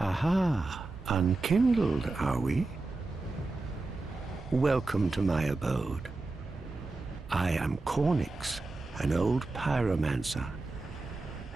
Aha, unkindled, are we? Welcome to my abode. I am Cornyx, an old pyromancer.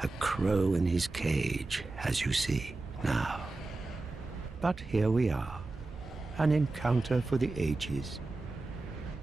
A crow in his cage, as you see now. But here we are, an encounter for the ages.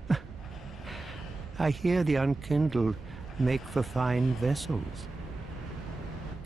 I hear the unkindled make for fine vessels.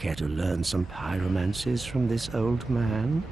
Care to learn some pyromancies from this old man?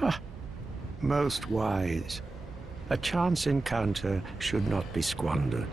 Ah, most wise. A chance encounter should not be squandered.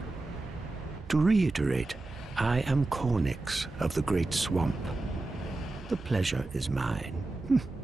To reiterate, I am Cornyx of the Great Swamp. The pleasure is mine.